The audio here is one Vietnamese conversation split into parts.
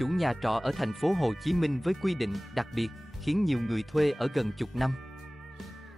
chủ nhà trọ ở thành phố Hồ Chí Minh với quy định đặc biệt, khiến nhiều người thuê ở gần chục năm.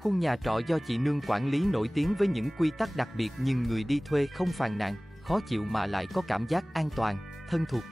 Khu nhà trọ do chị Nương quản lý nổi tiếng với những quy tắc đặc biệt nhưng người đi thuê không phàn nàn, khó chịu mà lại có cảm giác an toàn, thân thuộc.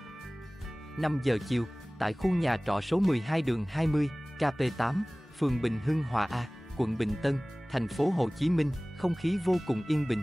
5 giờ chiều, tại khu nhà trọ số 12 đường 20, KP8, phường Bình Hưng Hòa A, quận Bình Tân, thành phố Hồ Chí Minh, không khí vô cùng yên bình.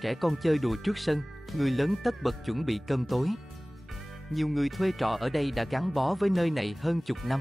Trẻ con chơi đùa trước sân, người lớn tất bật chuẩn bị cơm tối. Nhiều người thuê trọ ở đây đã gắn bó với nơi này hơn chục năm.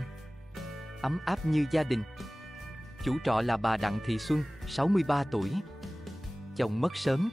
Ấm áp như gia đình. Chủ trọ là bà Đặng Thị Xuân, 63 tuổi. Chồng mất sớm.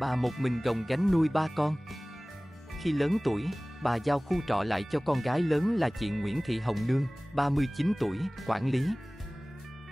Bà một mình gồng gánh nuôi ba con. Khi lớn tuổi, bà giao khu trọ lại cho con gái lớn là chị Nguyễn Thị Hồng Nương, 39 tuổi, quản lý.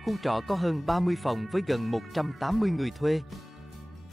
Khu trọ có hơn 30 phòng với gần 180 người thuê.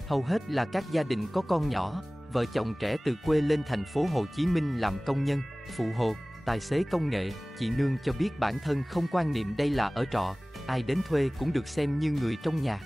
Hầu hết là các gia đình có con nhỏ, vợ chồng trẻ từ quê lên thành phố Hồ Chí Minh làm công nhân, phụ hồ, tài xế công nghệ, chị Nương cho biết bản thân không quan niệm đây là ở trọ, ai đến thuê cũng được xem như người trong nhà.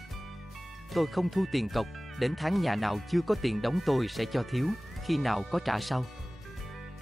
Tôi không thu tiền cọc, đến tháng nhà nào chưa có tiền đóng tôi sẽ cho thiếu, khi nào có trả sau.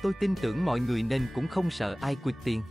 Tôi tin tưởng mọi người nên cũng không sợ ai quỵt tiền.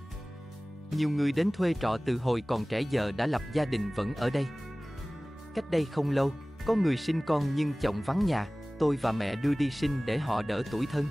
Nhiều người đến thuê trọ từ hồi còn trẻ giờ đã lập gia đình vẫn ở đây. Cách đây không lâu, có người sinh con nhưng chồng vắng nhà, tôi và mẹ đưa đi sinh để họ đỡ tuổi thân.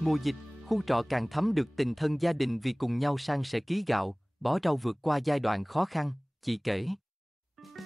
Mùa dịch, khu trọ càng thấm được tình thân gia đình vì cùng nhau sang sẻ ký gạo, bó rau vượt qua giai đoạn khó khăn, chị kể.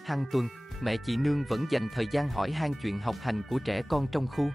Hàng tuần, mẹ chị Nương vẫn dành thời gian hỏi han chuyện học hành của trẻ con trong khu.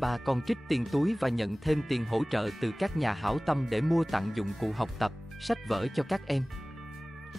Bà còn trích tiền túi và nhận thêm tiền hỗ trợ từ các nhà hảo tâm để mua tặng dụng cụ học tập, sách vở cho các em.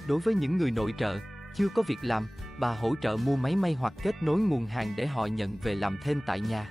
Đối với những người nội trợ, chưa có việc làm, bà hỗ trợ mua máy may hoặc kết nối nguồn hàng để họ nhận về làm thêm tại nhà.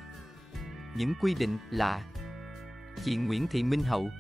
Những quy định là Chị Nguyễn Thị Minh Hậu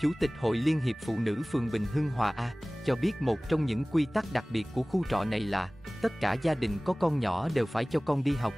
Chủ tịch Hội Liên hiệp Phụ nữ phường Bình Hưng Hòa A cho biết một trong những quy tắc đặc biệt của khu trọ này là tất cả gia đình có con nhỏ đều phải cho con đi học.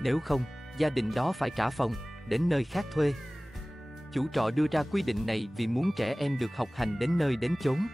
Nếu không, gia đình đó phải trả phòng, đến nơi khác thuê. Chủ trọ đưa ra quy định này vì muốn trẻ em được học hành đến nơi đến chốn.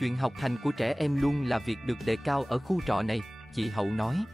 Chuyện học hành của trẻ em luôn là việc được đề cao ở khu trọ này, chị Hậu nói.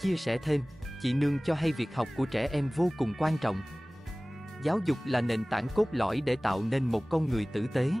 Chia sẻ thêm, chị Nương cho hay việc học của trẻ em vô cùng quan trọng. Giáo dục là nền tảng cốt lõi để tạo nên một con người tử tế.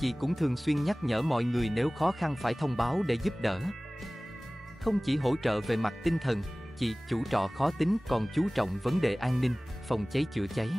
Chị cũng thường xuyên nhắc nhở mọi người nếu khó khăn phải thông báo để giúp đỡ. Không chỉ hỗ trợ về mặt tinh thần, chị chủ trọ khó tính còn chú trọng vấn đề an ninh, phòng cháy chữa cháy.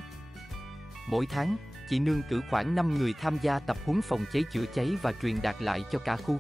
Mỗi tháng, chị Nương cử khoảng 5 người tham gia tập huấn phòng cháy chữa cháy và truyền đạt lại cho cả khu.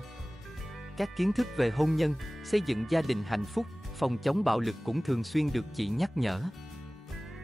Các kiến thức về hôn nhân, xây dựng gia đình hạnh phúc, phòng chống bạo lực cũng thường xuyên được chị nhắc nhở.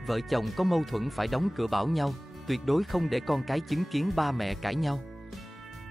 Vợ chồng có mâu thuẫn phải đóng cửa bảo nhau, tuyệt đối không để con cái chứng kiến ba mẹ cãi nhau.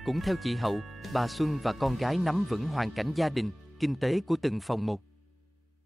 Cũng theo chị Hậu, bà Xuân và con gái nắm vững hoàn cảnh gia đình, kinh tế của từng phòng một.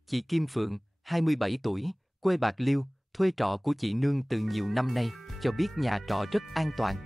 Chị Kim Phượng, 27 tuổi, quê Bạc Liêu, thuê trọ của chị Nương từ nhiều năm nay, cho biết nhà trọ rất an toàn.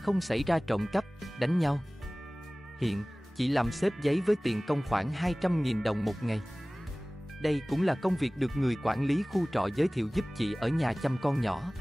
Không xảy ra trộm cắp, đánh nhau. Hiện, chị làm xếp giấy với tiền công khoảng 200.000 đồng một ngày. Đây cũng là công việc được người quản lý khu trọ giới thiệu giúp chị ở nhà chăm con nhỏ.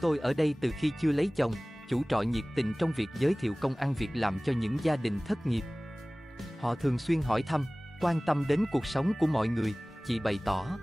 Tôi ở đây từ khi chưa lấy chồng, chủ trọ nhiệt tình trong việc giới thiệu công ăn việc làm cho những gia đình thất nghiệp. Họ thường xuyên hỏi thăm, quan tâm đến cuộc sống của mọi người, chị bày tỏ.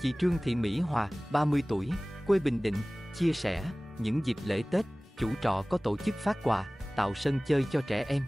Chị Trương Thị Mỹ Hòa, 30 tuổi, quê Bình Định, chia sẻ, những dịp lễ Tết, chủ trọ có tổ chức phát quà, tạo sân chơi cho trẻ em.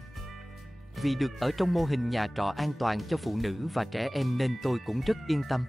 Vì được ở trong mô hình nhà trọ an toàn cho phụ nữ và trẻ em nên tôi cũng rất yên tâm.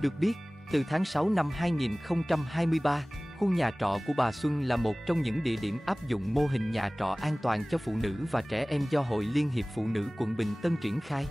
Được biết, từ tháng 6 năm 2023, khu nhà trọ của bà Xuân là một trong những địa điểm áp dụng mô hình nhà trọ an toàn cho phụ nữ và trẻ em do Hội Liên hiệp Phụ nữ quận Bình Tân triển khai.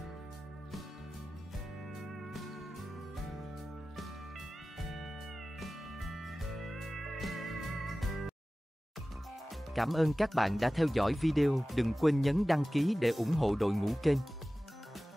Cảm ơn các bạn đã theo dõi video, đừng quên nhấn đăng ký để ủng hộ đội ngũ kênh.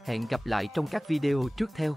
Hẹn gặp lại trong các video trước theo.